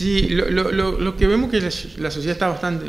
Sí, lo, que vemos que la, sociedad está bastante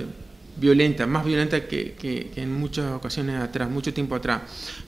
violenta, más violenta que, que, en muchas ocasiones atrás, mucho tiempo atrás.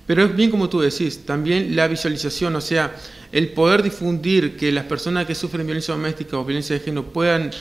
Pero es bien como tú decís, también la visualización, o sea, el poder difundir que las personas que sufren violencia doméstica o violencia de género puedan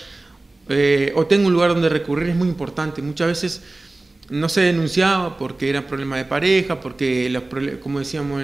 eh, o tengan un lugar donde recurrir es muy importante. Muchas veces no se denunciaba porque era problema de pareja, porque, los, como, decíamos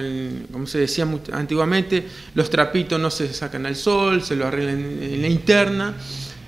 como se decía antiguamente, los trapitos no se sacan al sol, se lo arreglan en, la interna.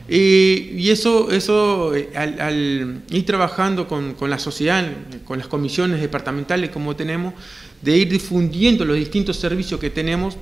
Y, eso, eso eh, al, ir trabajando con, la sociedad, con las comisiones departamentales como tenemos, de ir difundiendo los distintos servicios que tenemos,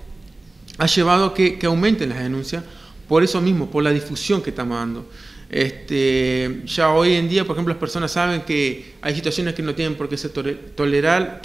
ha llevado a que, que aumenten las denuncias, por eso mismo, por la difusión que estamos dando. Este, ya hoy en día, por ejemplo, las personas saben que hay situaciones que no tienen por qué ser tolerar,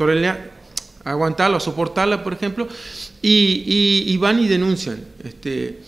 aguantarla o soportarla, por ejemplo, y, van y denuncian. Este,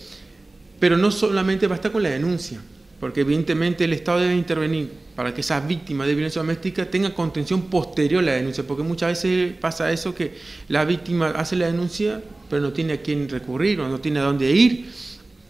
pero no solamente basta con la denuncia, porque evidentemente el Estado debe intervenir para que esas víctimas de violencia doméstica tengan contención posterior a la denuncia, porque muchas veces pasa eso que la víctima hace la denuncia, pero no tiene a quién recurrir o no tiene a dónde ir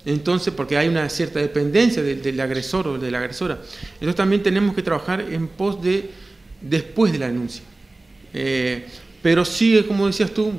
entonces, porque hay una cierta dependencia del, agresor o de la agresora. Entonces también tenemos que trabajar en pos de después de la denuncia. Eh, pero sí, como decías tú,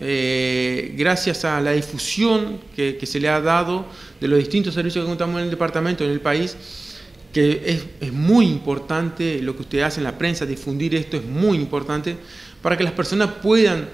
eh, gracias a la difusión que, se le ha dado de los distintos servicios que contamos en el departamento, en el país, que es, es, muy importante lo que usted hace en la prensa, difundir esto es muy importante para que las personas puedan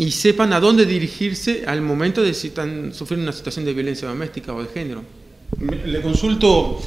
y sepan a dónde dirigirse al momento de si están sufriendo una situación de violencia doméstica o de género. Le consulto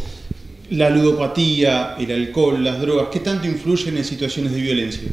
la ludopatía, el alcohol, las drogas, ¿qué tanto influyen en situaciones de violencia?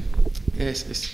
Es,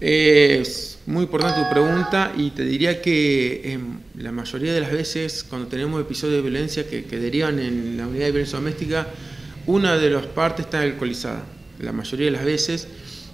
es, muy importante tu pregunta y te diría que em, la mayoría de las veces cuando tenemos episodios de violencia que, que derivan en la unidad de violencia doméstica, una de las partes está alcoholizada, la mayoría de las veces,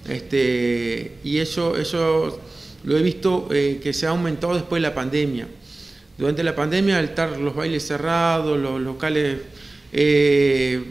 este, y eso, eso lo he visto eh, que se ha aumentado después de la pandemia. Durante la pandemia, al estar los bailes cerrados, los locales eh,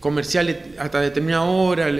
comerciales hasta determinada hora,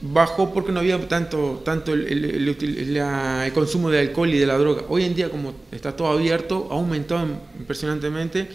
bajó porque no había tanto, tanto el, consumo de alcohol y de la droga. Hoy en día, como está todo abierto, ha aumentado impresionantemente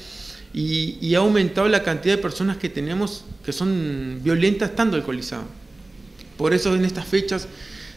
y, y ha aumentado la cantidad de personas que tenemos que son violentas estando alcoholizadas. Por eso en estas fechas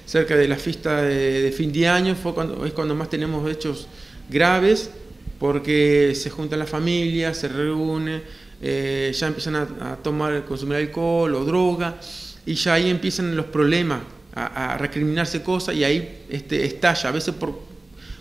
cerca de la fiesta de, fin de año fue cuando, es cuando más tenemos hechos graves, porque se juntan las familias, se reúnen, eh, ya empiezan a, tomar, consumir alcohol o droga, y ya ahí empiezan los problemas, a, recriminarse cosas, y ahí este, estalla, a veces por,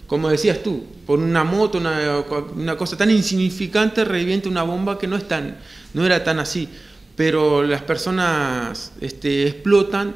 como decías tú, por una moto, una, una cosa tan insignificante, revienta una bomba que no, es tan, no era tan así pero las personas este, explotan,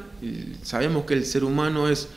sabemos que el ser humano es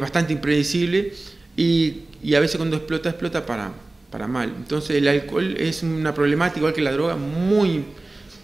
bastante impredecible y, a veces cuando explota, explota para, para mal. Entonces el alcohol es una problemática, igual que la droga, muy,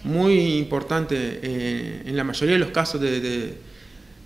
muy importante eh, en la mayoría de los casos de, de,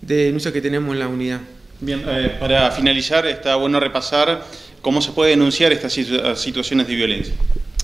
denuncia que tenemos en la unidad. Bien, eh, para finalizar, está bueno repasar cómo se puede denunciar estas situaciones de violencia.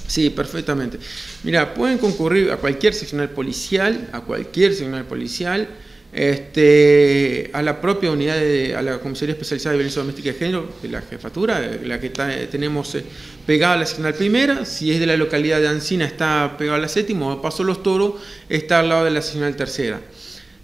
Sí, perfectamente. Mira, pueden concurrir a cualquier seccional policial, a cualquier seccional policial, este, a la propia unidad, de, a la Comisaría Especializada de Violencia Doméstica de Género, de la jefatura, la que tenemos eh, pegada a la seccional primera, si es de la localidad de Ancina está pegada a la séptima, o Paso Los Toros está al lado de la seccional tercera.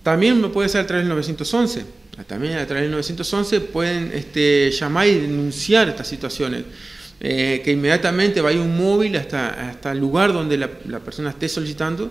También me puede ser a través del 911, también a través del 911 pueden este, llamar y denunciar estas situaciones. Eh, que inmediatamente va a ir un móvil hasta, hasta el lugar donde la, persona esté solicitando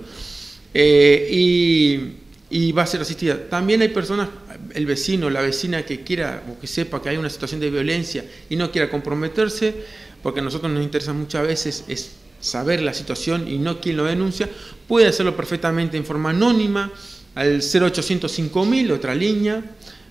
eh, y, va a ser asistida. También hay personas, el vecino, la vecina que quiera o que sepa que hay una situación de violencia y no quiera comprometerse, porque a nosotros nos interesa muchas veces es saber la situación y no quién lo denuncia, puede hacerlo perfectamente en forma anónima al 0800 5000, otra línea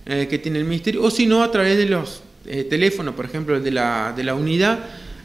eh, que tiene el ministerio, o si no a través de los eh, teléfono, por ejemplo, el de la, de la unidad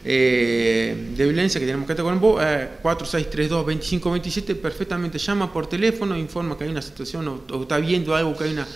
eh, de violencia que tenemos que con vos, eh, 4632-2527, perfectamente llama por teléfono, informa que hay una situación o, está viendo algo, que hay una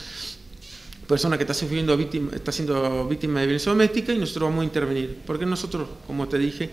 persona que está sufriendo víctima, está siendo víctima de violencia doméstica y nosotros vamos a intervenir. Porque nosotros, como te dije,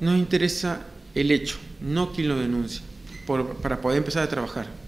nos interesa el hecho, no quien lo denuncia, para poder empezar a trabajar.